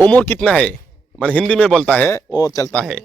उम्र कितना है मैंने हिंदी में बोलता है वो चलता है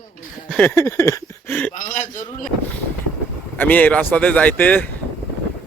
আমি এই রাস্তাতে যাইতে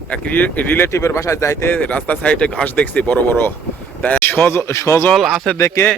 এক রিলেটিভের বাসায় যাইতে রাস্তা সাইডে ঘাস দেখছি বড় বড় তাই সজ- সজল আছে দেখে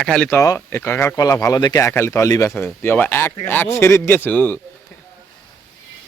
একালি তো এই কাকার কলা ভালো দেখে একালি তো লিব আছে তুই আবার এক এক সেরিত গেছু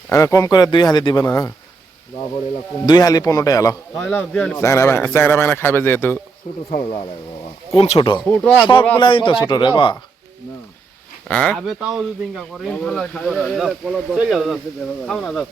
আমি কম করে দুই হালি দিবে না তারপরে এলা কোন দুই হালি পনেরোটাই এলো খাইলাম দিয়ে চ্যাংরা বাই- চ্যাংরা বাইনা খাবে যেহেতু ছোট ছাড়া লাগে বাবা। কোন ছোট? ছোট সবগুলাই তো ছোট রে বা। না। হ্যাঁ? আবে তাও যদি ইনকা করে ভালো চল যাও খাও না যাও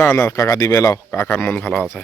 না না কাকা দিবে এলো কাকার মন ভালো আছে।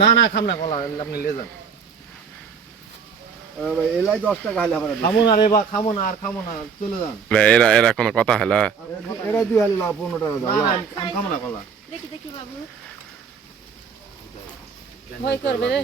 না না খাম না কলা আপনি লে যান। এলাই দশ টাকা হলে খামো না বা খামো না আর খামো না চলে যান। এরা এরা কোনো কথা হলো। এরা দুই হালি লাভ পনেরো টাকা দাও না কলা। দেখি দেখি বাবু। ভয় করবে রে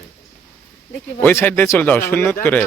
দেখি ওই সাইড দিয়ে চলে যাও শূন্য করে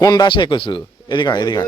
কোন ডাসে কছু এদিকে এদিকে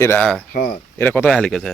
এরা হ্যাঁ এরা কত হালি টাকা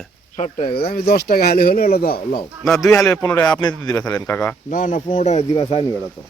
আমি দশ টাকা হালি হলে ওটা দাও লাও না দুই হালি পনেরো আপনি তো দিবে চাইলেন কাকা না না পনেরো টাকা দিবা চাইনি ওটা তো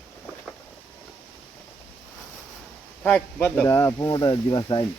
থাক পনেরো টাকা দিবা চাইনি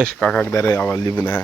এস কাকাক দারে আবার লিব না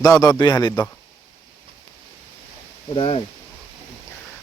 দাও দাও দুই হালি দাও।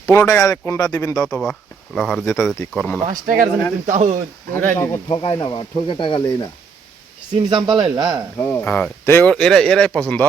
পনেরো টাকা কোনটা দিবেন দাও তো বা। লাহার যেতে যেতে কর্ম না। পাঁচ টাকার জন্য তুমি তাও ঠকাই না বা ঠকে টাকা লেই না। চিনি চাম্পালাইলা হ্যাঁ। তো এ- এরা এরাই পছন্দ?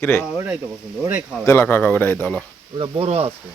কিরে? ওটাই তো পছন্দ ওটাই খাওয়া তেলা কাকা ওরাই দাও ওটা বড় আছে।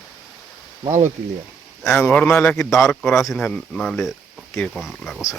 মালো ক্লিয়ার এখন ঘর নাহলে কি দাঁড় করা আছে নাহলে কীরকম লাগছে?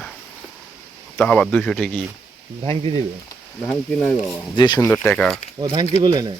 তা আবার দুইশো টাকি ভাঙতি দিবে। ভাঙতি নাই বাবা। যে সুন্দর টাকা। ও ভাঙতি বলে না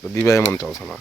তো দিবা এমন চলছে না।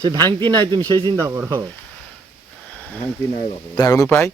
সে ভাঙতি নাই তুমি সেই চিন্তা করো। ভাঙতি নাই বাবা। তো এখন উপায়?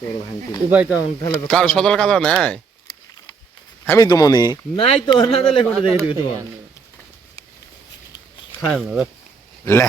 নাই। উপায় তো তাহলে কার সদল কাজা নাই? আমি দুমনি। নাই তো না দিলে কোনটা দেখে দিবে তোমার? খায় না লে।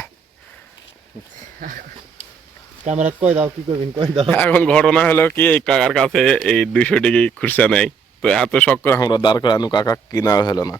ক্যামেরা কই দাও কি করবেন কই দাও? এখন ঘটনা হলো কি এই কাকার কাছে এই দুইশো টাকি খুরসা নেই। তো এত শখ করে আমরা দাঁড় করে আনু কাকা কিনা হলো না।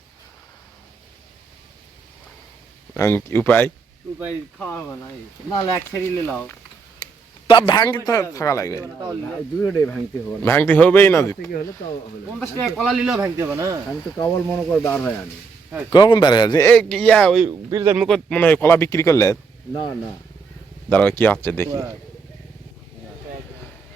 উপায়? উপায় খাওয়া হবে না নাহলে এক লাও তা ভাঙতে থাকা লাগবে। ভাঙতি হবে ভাঙতে হবেই না। পঞ্চাশ টাকা কলা নিলেও ভাঙতে হবে না। আমি তো কেবল মনে করে বার হয় আমি। কখন বেড়ে গেছে এই ইয়া ওই বীরদের মুখ মনে হয় কলা বিক্রি করলে? না না। দাঁড়াও কি হচ্ছে দেখি।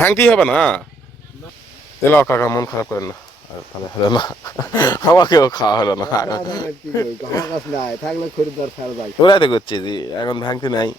ভাঙতেই হবে না? এলো কাকা মন খারাপ করেন না। তাহলে হলো না। আমাকেও খাওয়া হলো না ওরাই তো করছে এখন ভাঙতে নাই।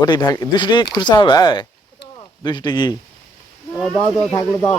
ওটাই ভাঙ দুশো টাকি খুচরা হবে দুশো টাকি। ও, দাও তো থাকলে দাও।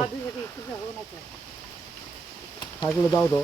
থাকলে দাও তো।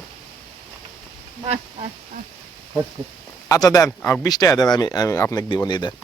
আচ্ছা দেন আমাকে বিশ টাকা দেন আমি আমি আপনাকে দিব নি দেন।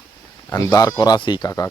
আমি দাঁড় করা আছি কাকা।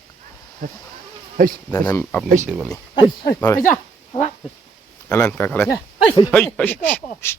হেস, দেন আমি আপনাকে দিব নি ধরে এলেন কাকা লেন হেই, হেই, শ, শ, শ।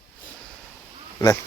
লেন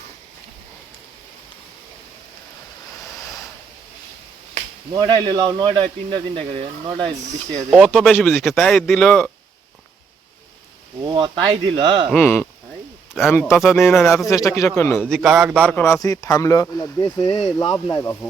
নয়টায় লে লাও নয়টায় তিনটা তিনটা করে নয়টায় বিশ টাকা দে। অত বেশি বুঝিস কে? তাই দিল। ও তাই দিল? হুম। আমি তাছাড়া নিয়ে না এত চেষ্টা যে কাকা দাঁড় করা আছি থামলো। দেশে লাভ নাই বাবু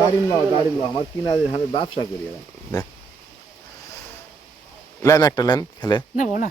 গাড়ি নাও গাড়ি নাও আমার কিনা আমি ব্যবসা করি লেন একটা লেন খেলে। নেব না।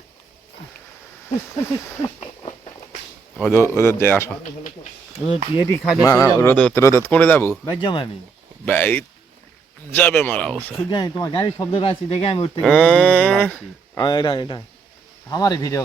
ওদের ওদের যে আসো। এটি খাই না না রোদে রোদে করে যাব? আমি ভাই যাবে মারা অবস্থা। তোমার গাড়ির শব্দ পাচ্ছি দেখে আমি উঠতে এটা এটা ভিডিও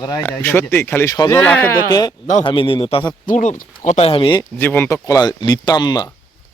সত্যি খালি সজল আছে দেখে আমি নিনু তাছাড়া তোর কথায় আমি জীবন তো কলা লিতাম না।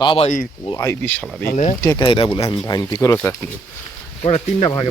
তা এই আই তাহলে? টেকা এটা বলে আমি ভাঙতি করে পরে তিনটা ভাগে।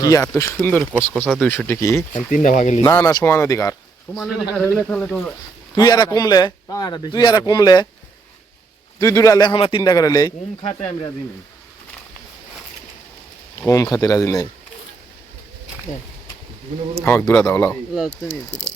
কি এত সুন্দর কসকসা দুইশো কি? তিনটা ভাগে না না সমান অধিকার। সমান অধিকার হলে তাহলে তো তুই আর কমলে তুই আর কমলে তুই দুটালে আমরা তিনটা করে লেই। কম খাতে আমি রাজি নেই। কম খাতে রাজি নেই। আমাকে দূরা দাও লাও।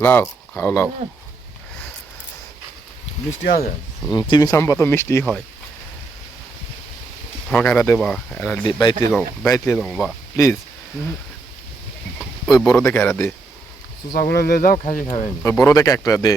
লাও খাও লাও। মিষ্টি আছে? চিনি সাম্পা তো মিষ্টি হয়। আমাকে এরা দে বা এরা বাইতে যাও বাইতে যাও বা প্লিজ। ওই বড় দেখে এরা দে সুসাগুলো দিয়ে দাও খাসি খাবেন ওই বড় দেখে একটা দে।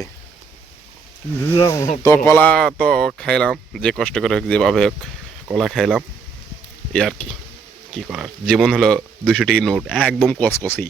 তো কলা তো খাইলাম যে কষ্ট করে হোক, যেভাবে হোক কলা খাইলাম এই আর কি কি করার জীবন হলো দুশো টাকি নোট একদম কসকসি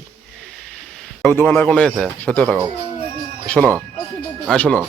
দোকানদার কোন গেছে? সত্যি কথা কও। শোনো। আর শোনো।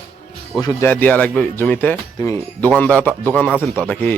ওষুধ যা দেওয়া লাগবে জমিতে তুমি দোকানদার দোকান আছেন তো নাকি?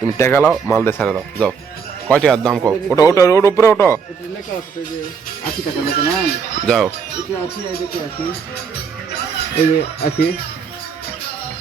তুমি টাকা লাও মাল দিয়ে ছেড়ে দাও। যাও। কয় টাকার দাম কও? ওটা ওটা ওটা উপরে ওটো। যাও। এই যে আশি।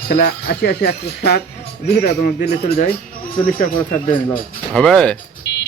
তাহলে আশি আশি একশো ষাট। দুশো টাকা তোমাকে দিলে চলে যায়। চল্লিশ টাকা করে ছাড় দেবেন হবে?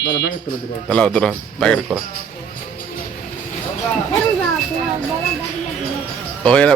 বলো ব্যাংকে তুলে দেবে তাহলে প্যাকেট করো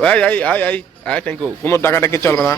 এই এই এই এই থ্যাংক ইউ কোনো টাকা টাকি চলবে না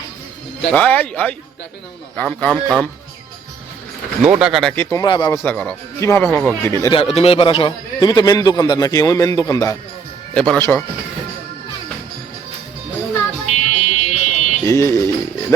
এই এই কাম কাম কাম নো টাকা টাকি তোমরা ব্যবস্থা করো কীভাবে আমাকে দিবেন এটা তুমি এবার আসো তুমি তো মেন দোকানদার নাকি ওই মেন দোকানদার এবার আসো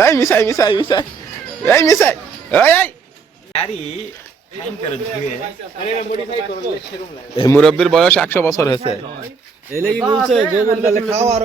এই মিসাই মিসাই মিসাই এই মিসাই এই এই এই মুরব্বীর বয়স একশো বছর হয়েছে। এলে কি বলছে? যে বললে খাও আর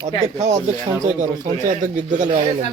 অর্ধেক খাও অর্ধেক সঞ্চয় করো। সঞ্চয় অর্ধেক যুদ্ধকালের অবলম্বন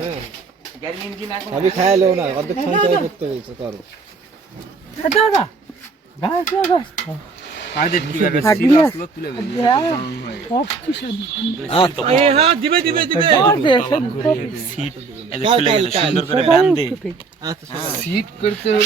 হ্যাঁ। আমি খাইলেও না অর্ধেক সঞ্চয় করতে বলছে করো।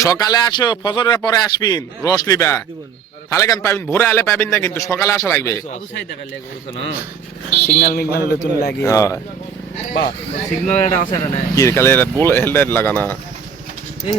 সকালে আসো ফজরের পরে আসবিন রস লিবা তাহলে কেন পাবেন ভোরে আলে পাবেন না কিন্তু সকালে আসা লাগবে। সিগন্যাল মিগনাল নতুন লাগে। বা সিগন্যাল এটা আছে না কি কালে এটা বল হেলমেট লাগানা এ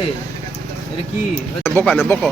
এটা কি? বোকা না বকো।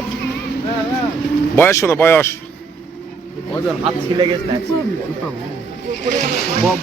বয়স শোনো বয়স। ওজন হাত ছিলে গেছে না?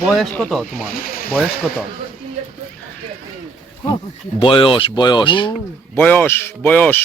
বয়স কত তোমার? বয়স কত? বয়স বয়স বয়স বয়স।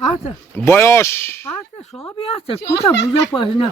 আচ্ছা। বয়স। আচ্ছা সবই আছে কোথা বুঝে পাস না।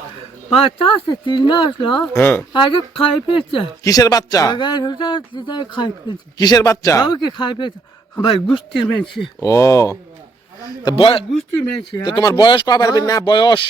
বাচ্চা আছে তিন মাস হ্যাঁ। আগে খাই পেয়েছে কিসের বাচ্চা? এগারো খাই পেয়েছে কিসের বাচ্চা? খাই পেয়েছে আমার গুষ্টির মেয়েছে ও। গুষ্টির মেয়েছে তোমার বয়স কবে না? বয়স।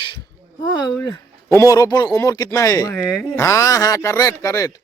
उम्र उम्र उम्र कितना है हाँ हाँ करेक्ट करेक्ट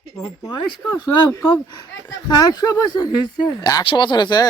বয়স কম সব কম একশো বছর হয়েছে একশো বছর হয়েছে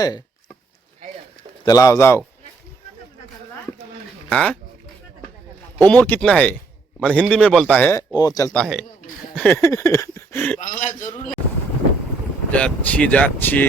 चलाओ जाओ हाँ उम्र कितना है मैंने हिंदी में बोलता है वो चलता है যাচ্ছি যাচ্ছি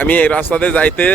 আমি এই রাস্তাতে যাইতে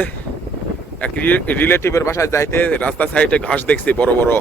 এক রিলেটিভের বাসায় যাইতে রাস্তা সাইডে ঘাস দেখছি বড় বড়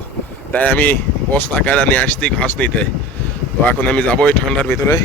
তাই আমি বস্তা কায়দা নিয়ে আসছি ঘাস নিতে। তো এখন আমি যাব এই ঠান্ডার ভিতরে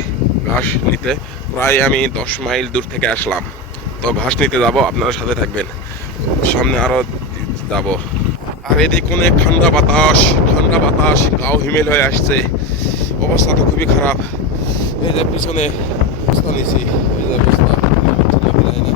ঘাস নিতে। প্রায় আমি দশ মাইল দূর থেকে আসলাম। তো ঘাস নিতে যাব, আপনারা সাথে থাকবেন। সামনে আরও যাব। আর এদিকে অনেক ঠান্ডা বাতাস ঠান্ডা বাতাস, গাও হিমেল হয়ে আসছে। অবস্থা তো খুবই খারাপ। এই যে পিছনে অবস্থা নিছি, এই যে বস্তা হচ্ছে না, মিলাই না।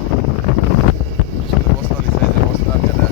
পিছনে বস্তা নিছি, এই যে বস্তা কেটে।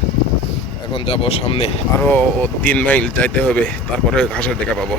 এখন যাব সামনে। আরও তিন মাইল যাইতে হবে তারপরে ঘাসের দেখা পাবো।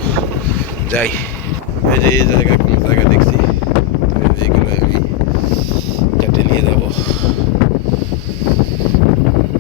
যাই এই যে এই জায়গায় কোনো জায়গা দেখছি? এইগুলো আমি কেটে নিয়ে যাব।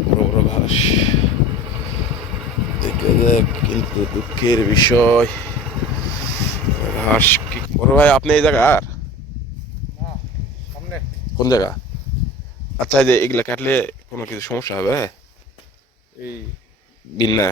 বড় বড় ঘাস। দেখে যাক কিন্তু দুঃখের বিষয়। ঘাস কি বড় ভাই আপনি এই জায়গার কোন জায়গা? আচ্ছা এই যে এগুলা কাটলে কোনো কিছু সমস্যা হবে? এই বিন্না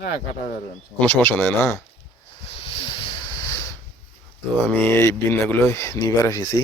হ্যাঁ কাটা যাবে কোনো সমস্যা নেই না? তো আমি এই বিন্নাগুলো নিবার এসেছি।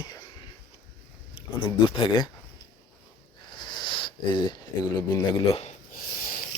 অনেক দূর থেকে। এই যে এগুলো বিন্নাগুলো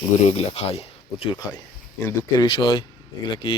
গরু এগুলো খায় প্রচুর খায়। কিন্তু দুঃখের বিষয় এগুলা কি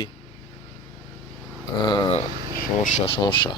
সমস্যা সমস্যা?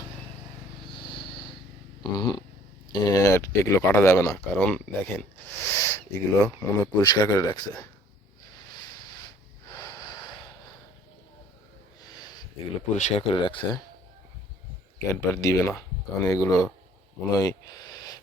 হুম এগুলো কাটা যাবে না। কারণ দেখেন, এগুলো মনে পরিষ্কার করে রাখছে। এগুলো পরিষ্কার করে রাখছে। ক্যাটবার দিবে না। কারণ এগুলো মনে হয়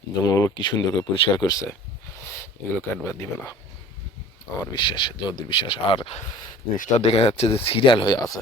জঙ্গলগুলো কি সুন্দর করে পরিষ্কার করছে। এগুলো ক্যাটবার দিবে না। আমার বিশ্বাস যতদূর বিশ্বাস। আর জিনিসটা দেখা যাচ্ছে যে সিরিয়াল হয়ে আছে।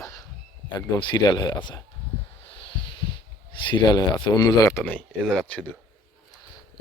একদম সিরিয়াল হয়ে আছে। সিরিয়াল হয়ে আছে। অন্য জায়গাটা নেই। এ জায়গার শুধু।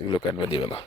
এগুলো কাটবা দিবে না?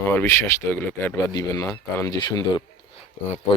আমার বিশ্বাস তো এগুলো কাটবা দিবে না? কারণ যে সুন্দর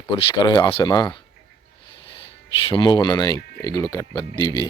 পরিষ্কার হয়ে আসে না, সম্ভাবনা নাই এগুলো কাটবা দিবে।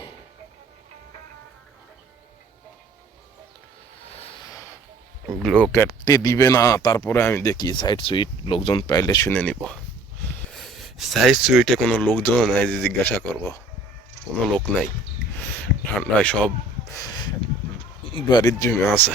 ওগুলো কাটতে দিবে না? তারপরে আমি দেখি সাইড সুইট লোকজন পাইলে শুনে নিব। সাইড সুইটে কোনো লোকজন নাই যে জিজ্ঞাসা করব। কোনো লোক নাই। ঠান্ডায় সব বাড়ির জমে আছে।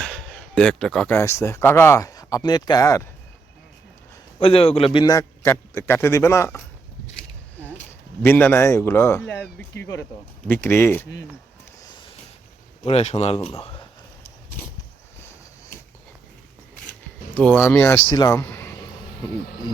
একটা কাকা আসছে। কাকা আপনি এটা কার ওই যে ওগুলো বিন্না কাট- দিবে না? বিন্দা নাই ওগুলো? বিক্রি করে তো। বিক্রি? ওরাই শোনার জন্য তো আমি আসছিলাম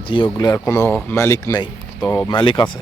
যে ওগুলার কোনো মালিক নাই। তো মালিক আছে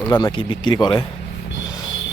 ওরা নাকি বিক্রি করে।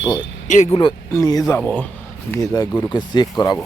তো এগুলো নিয়ে যাব। নিয়ে যা গরুকে চেক করাবো।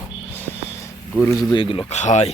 গরু যদি এগুলো খায়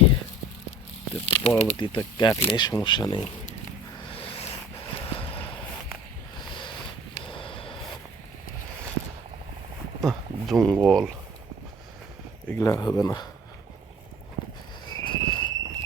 পরবর্তীতে কাটলে সমস্যা নেই। জঙ্গল, এগুলা হবে না।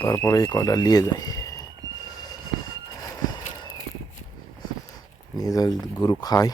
তারপরে এই কয়টা নিয়ে যাই নিয়ে যাই গরু খাই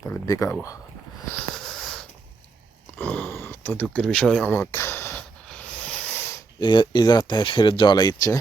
তাহলে দেখাবো। তো দুঃখের বিষয়, আমাকে এই জায়গা ফেরত যাওয়া লাগিচ্ছে।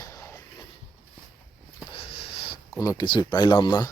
কোনো কিছুই পাইলাম না।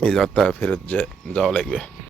এই যাত্রা ফেরত যে- যাওয়া লাগবে।